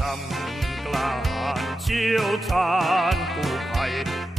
ธรรมกล้าหาญเชี่ยวชาญกู้ภัย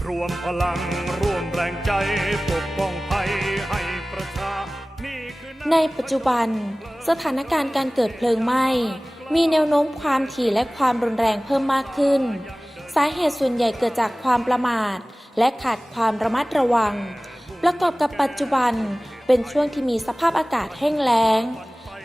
รวมพลังร่วมแรงใจปกป้องภัยให้ประชานี่คือในปัจจุบัน สถานการณ์การเกิดเพลิงไหม้มีแนวโน้มความถี่และความรุนแรงเพิ่มมากขึ้น สาเหตุส่วนใหญ่เกิดจากความประมาท และขาดความระมัดระวัง ประกอบกับปัจจุบันเป็นช่วงที่มีสภาพอากาศแห้งแล้ง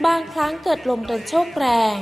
บางครั้งเกิดลมกระโชกแรง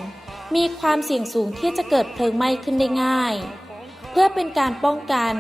มีความเสี่ยงสูงที่จะเกิดเพลิงไหม้ขึ้นได้ง่าย เพื่อเป็นการป้องกัน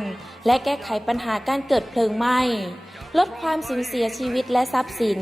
และแก้ไขปัญหาการเกิดเพลิงไหม้ ลดความสูญเสียชีวิตและทรัพย์สิน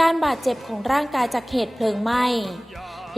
การบาดเจ็บของร่างกายจากเหตุเพลิงไหม้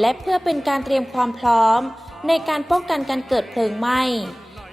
และเพื่อเป็นการเตรียมความพร้อม ในการป้องกันการเกิดเพลิงไหม้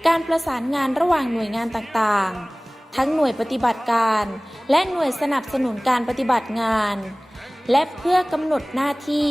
การประสานงานระหว่างหน่วยงานต่างๆ ทั้งหน่วยปฏิบัติการ และหน่วยสนับสนุนการปฏิบัติงาน และเพื่อกำหนดหน้าที่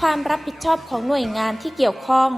ความรับผิดชอบของหน่วยงานที่เกี่ยวข้อง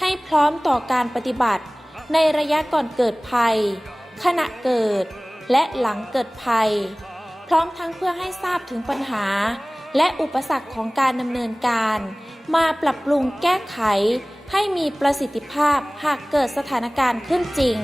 ให้พร้อมต่อการปฏิบัติ ในระยะก่อนเกิดภัย ขณะเกิด และหลังเกิดภัย พร้อมทั้งเพื่อให้ทราบถึงปัญหา และอุปสรรคของการดำเนินการ มาปรับปรุงแก้ไข ให้มีประสิทธิภาพหากเกิดสถานการณ์ขึ้นจริง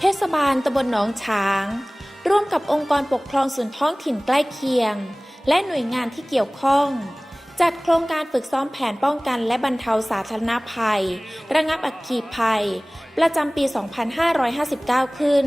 เทศบาลตำบลหนองฉาง ร่วมกับองค์กรปกครองส่วนท้องถิ่นใกล้เคียง และหน่วยงานที่เกี่ยวข้อง จัดโครงการฝึกซ้อมแผนป้องกันและบรรเทาสาธารณภัย ระงับอัคคีภัย ประจำปี 2559 ขึ้น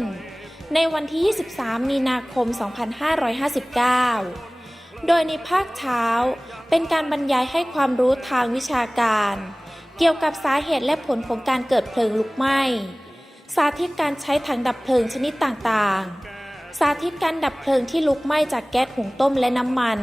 ในวันที่ 23 มีนาคม 2559โดยในภาคเช้าเป็นการบรรยายให้ความรู้ทางวิชาการ เกี่ยวกับสาเหตุและผลของการเกิดเพลิงลุกไหม้ สาธิตการใช้ถังดับเพลิงชนิดต่างๆ สาธิตการดับเพลิงที่ลุกไหม้จากแก๊สหุงต้มและน้ำมัน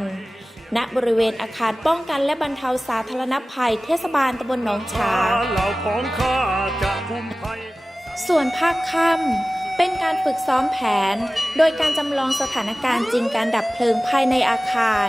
ณ บริเวณอาคารป้องกันและบรรเทาสาธารณภัยเทศบาลตำบลหนองฉางเหล่างส่วนภาคค่ำเป็นการฝึกซ้อมแผน โดยการจำลองสถานการณ์จริงการดับเพลิงภายในอาคาร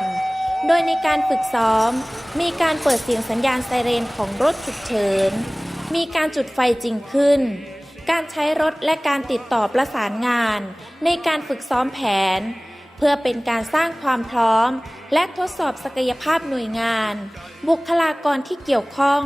โดยในการฝึกซ้อม มีการเปิดเสียงสัญญาณไซเรนของรถฉุกเฉิน มีการจุดไฟจริงขึ้น การใช้รถและการติดต่อประสานงาน ในการฝึกซ้อมแผน เพื่อเป็นการสร้างความพร้อม และทดสอบศักยภาพหน่วยงาน บุคลากรที่เกี่ยวข้อง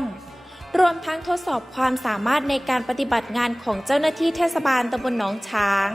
รวมทั้งทดสอบความสามารถในการปฏิบัติงานของเจ้าหน้าที่เทศบาลตำบลหนองช้าง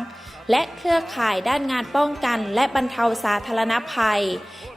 และเครือข่ายด้านงานป้องกันและบรรเทาสาธารณภัย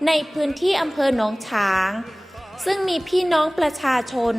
ในพื้นที่อำเภอหนองช้าง ซึ่งมีพี่น้องประชาชน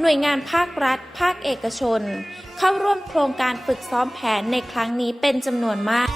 หน่วยงานภาครัฐ ภาคเอกชน เข้าร่วมโครงการฝึกซ้อมแผนในครั้งนี้เป็นจำนวนมาก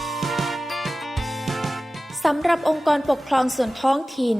สำหรับองค์กรปกครองส่วนท้องถิ่น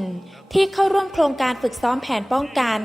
ที่เข้าร่วมโครงการฝึกซ้อมแผนป้องกัน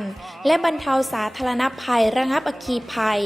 และบรรเทาสาธารณภัยระงับอัคคีภัย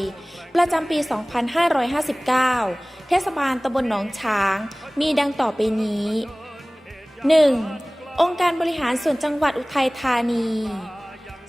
ประจำปี 2559 เทศบาลตำบลหนองฉาง มีดังต่อไปนี้ 1. องค์การบริหารส่วนจังหวัดอุทัยธานี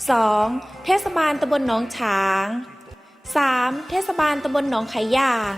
2. เทศบาลตำบลหนองฉาง 3. เทศบาลตำบลหนองไขย่าง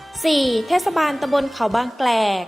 4. เทศบาลตำบลเขาบางแกลก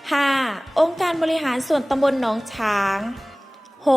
5. องค์การบริหารส่วนตำบลหนองฉาง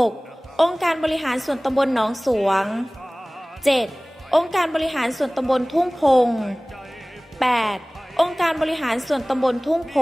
6. องค์การบริหารส่วนตำบลหนองสวง 7. องค์การบริหารส่วนตำบลทุ่งพง 8. องค์การบริหารส่วนตำบลทุ่งโพ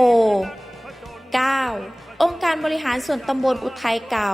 9. องค์การบริหารส่วนตำบลอุทัยเก่า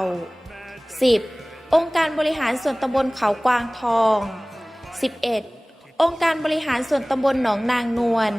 10. องค์การบริหารส่วนตำบลเขากวางทอง 11. องค์การบริหารส่วนตำบลหนองนางนวล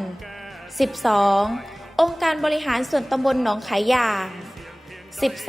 12. องค์การบริหารส่วนตำบลหนองขายยาง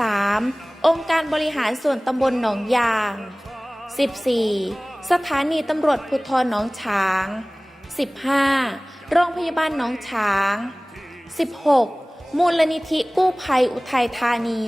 13. องค์การบริหารส่วนตำบลหนองยาง 14. สถานีตำรวจภูธรหนองฉาง 15. โรงพยาบาลหนองฉาง 16. มูลนิธิกู้ภัยอุทัยธานี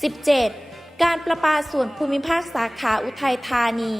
17. การประปาส่วนภูมิภาคสาขาอุทัยธานี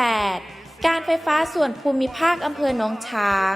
18. การไฟฟ้าส่วนภูมิภาคอำเภอหนองฉาง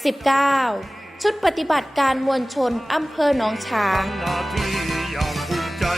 19. ชุดปฏิบัติการมวลชนอำเภอหนองฉางหน้า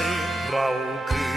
งเราคือ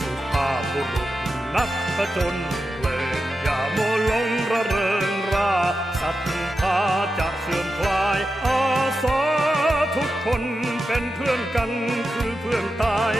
สุภาพบุรุษนักผจญเพลิงอย่ามัวหลงระเริงราศรัทธาจะเสื่อมคลายอาสาทุกคน เป็นเพื่อนกันคือเพื่อนตาย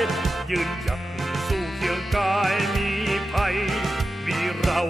ยืนหยัดสู้เคียงกายมีภัยมีเรา